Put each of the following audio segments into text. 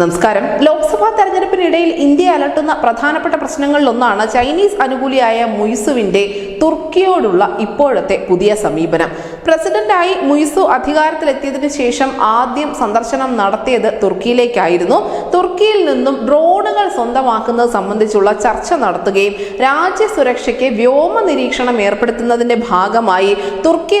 നമസ്കാരം. ലോക്സഭാ തെരഞ്ഞെടുപ്പിനിടയിൽ ഇന്ത്യ അലട്ടുന്ന പ്രധാനപ്പെട്ട പ്രശ്നങ്ങളിലൊന്നാണ് ചൈനീസ് അനുകൂലിയായ മുയ്സുവിന്റെ തുർക്കിയോടുള്ള ഇപ്പോഴത്തെ പുതിയ സമീപനം. പ്രസിഡന്റായി മുയ്സു അധികാരത്തിലെത്തിയതിനു ശേഷം ആദ്യം സന്ദർശനം നടത്തിയത് തുർക്കിയിലേക്കായിരുന്നു. തുർക്കിയിൽ നിന്നും ഡ്രോണുകൾ സ്വന്തമാക്കുന്നത് സംബന്ധിച്ചുള്ള ചർച്ച നടത്തുകയും രാജ്യസുരക്ഷയ്ക്ക് വ്യോമ നിരീക്ഷണം ഏർപ്പെടുത്തുന്നതിന്റെ ഭാഗമായി തുർക്കി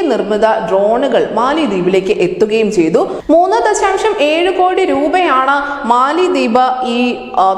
നിർമ്മിത ഡ്രോണുകൾ മാലിദ്വീപിലേക്ക് എത്തുകയും ചെയ്തു. മൂന്ന് ദശാംശം ഏഴ് കോടി രൂപയാണ് മാലിദ്വീപ് ഈ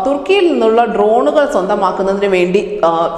തുർക്കിയിൽ നിന്നുള്ള ഡ്രോണുകൾ സ്വന്തമാക്കുന്നതിന് വേണ്ടി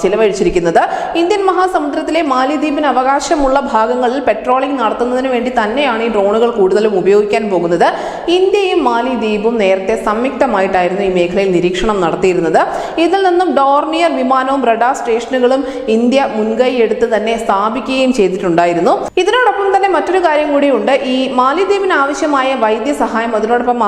ചിലവഴിച്ചിരിക്കുന്നത്. ഇന്ത്യൻ മഹാസമുദ്രത്തിലെ മാലിദ്വീപിന് അവകാശമുള്ള ഭാഗങ്ങളിൽ പെട്രോളിംഗ് നടത്തുന്നതിന് വേണ്ടി തന്നെയാണ് ഈ ഡ്രോണുകൾ കൂടുതലും ഉപയോഗിക്കാൻ പോകുന്നത്. ഇന്ത്യയും മാലിദ്വീപും നേരത്തെ സംയുക്തമായിട്ടായിരുന്നു ഈ മേഖലയിൽ നിരീക്ഷണം നടത്തിയിരുന്നത്. ഇതിൽ നിന്നും ഡോർണിയർ വിമാനവും റഡാർ സ്റ്റേഷനുകളും ഇന്ത്യ മുൻകൈ എടുത്ത് തന്നെ സ്ഥാപിക്കുകയും ചെയ്തിട്ടുണ്ടായിരുന്നു. ഇതിനോടൊപ്പം തന്നെ മറ്റൊരു കാര്യം കൂടിയുണ്ട്. ഈ മാലിദ്വീപിന് ആവശ്യമായ വൈദ്യസഹായം അതിനോടൊപ്പം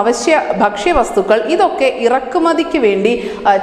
അവശ്യ ഭക്ഷ്യവസ്തുക്കൾ ഇതൊക്കെ ഇറക്കുമതിക്ക് വേണ്ടി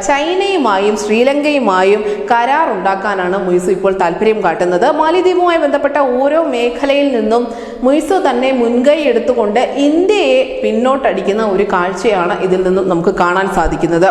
ചൈനയുമായും ശ്രീലങ്കയുമായും കരാർ ഉണ്ടാക്കാനാണ് മുയ്സു ഇപ്പോൾ താല്പര്യം കാട്ടുന്നത്. മാലിദ്വീപുമായി ബന്ധപ്പെട്ട ഓരോ മേഖലയിൽ നിന്നും മുയ്സു തന്നെ മുൻകൈ എടുത്തുകൊണ്ട് ഇന്ത്യയെ പിന്നോട്ടടിക്കുന്ന ഒരു കാഴ്ചയാണ് ഇതിൽ നിന്നും നമുക്ക് കാണാൻ സാധിക്കുന്നത്.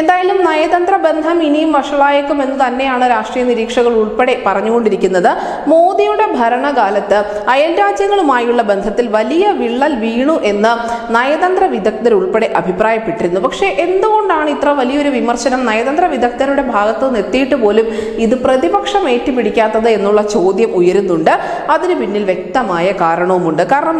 എന്തായാലും നയതന്ത്ര ബന്ധം ഇനിയും വഷളായേക്കും എന്ന് തന്നെയാണ് രാഷ്ട്രീയ നിരീക്ഷകൾ ഉൾപ്പെടെ പറഞ്ഞുകൊണ്ടിരിക്കുന്നത്. മോദിയുടെ ഭരണകാലത്ത് അയൽ രാജ്യങ്ങളുമായുള്ള ബന്ധത്തിൽ വലിയ വിള്ളൽ വീണു എന്ന് നയതന്ത്ര വിദഗ്ധർ ഉൾപ്പെടെ അഭിപ്രായപ്പെട്ടിരുന്നു. പക്ഷേ എന്തുകൊണ്ടാണ് ഇത്ര വലിയൊരു വിമർശനം നയതന്ത്ര വിദഗ്ധരുടെ ഭാഗത്തു നിന്ന് എത്തിയിട്ട് പോലും ഇത് പ്രതിപക്ഷം ഏറ്റുപിടിക്കാത്തത് എന്നുള്ള ചോദ്യം ഉയരുന്നുണ്ട്. അതിന് പിന്നിൽ വ്യക്തമായ കാരണവുമുണ്ട്. കാരണം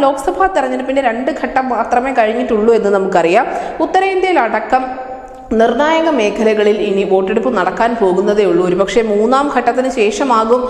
ലോക്സഭാ തെരഞ്ഞെടുപ്പിന്റെ രണ്ട് ഘട്ടം മാത്രമേ കഴിഞ്ഞിട്ടുള്ളൂ എന്ന് നമുക്കറിയാം. ഉത്തരേന്ത്യയിൽ അടക്കം നിർണായക മേഖലകളിൽ ഇനി വോട്ടെടുപ്പ് നടക്കാൻ പോകുന്നതേ ഉള്ളൂ. ഒരുപക്ഷെ മൂന്നാം ഘട്ടത്തിന് ശേഷമാകും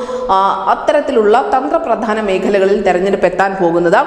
അത്തരത്തിലുള്ള തന്ത്രപ്രധാന മേഖലകളിൽ തെരഞ്ഞെടുപ്പ് എത്താൻ പോകുന്നത്.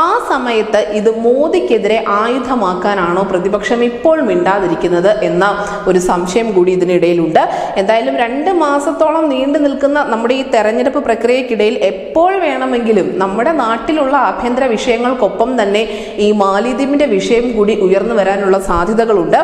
ആ സമയത്ത് ഇത് മോദിക്കെതിരെ ആയുധമാക്കാനാണോ പ്രതിപക്ഷം ഇപ്പോൾ മിണ്ടാതിരിക്കുന്നത് എന്ന ഒരു സംശയം കൂടി ഇതിനിടയിലുണ്ട്. എന്തായാലും രണ്ട് മാസത്തോളം നീണ്ടു നിൽക്കുന്ന നമ്മുടെ ഈ തെരഞ്ഞെടുപ്പ് പ്രക്രിയക്കിടയിൽ എപ്പോൾ വേണമെങ്കിലും നമ്മുടെ നാട്ടിലുള്ള ആഭ്യന്തര വിഷയങ്ങൾക്കൊപ്പം തന്നെ ഈ മാലിദ്വീപിന്റെ വിഷയം കൂടി ഉയർന്നു വരാനുള്ള സാധ്യതകളുണ്ട്.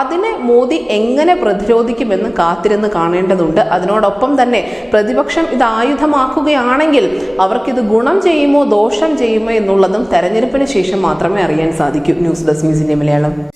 അതിനെ മോദി എങ്ങനെ പ്രതിരോധിക്കുമെന്ന് കാത്തിരുന്ന് കാണേണ്ടതുണ്ട്. അതിനോടൊപ്പം തന്നെ പ്രതിപക്ഷം ഇത് ആയുധമാക്കുകയാണെങ്കിൽ അവർക്കിത് ഗുണം ചെയ്യുമോ ദോഷം ചെയ്യുമോ എന്നുള്ളതും തെരഞ്ഞെടുപ്പിന് ശേഷം മാത്രമേ അറിയാൻ സാധിക്കൂ. News desk Malayalam.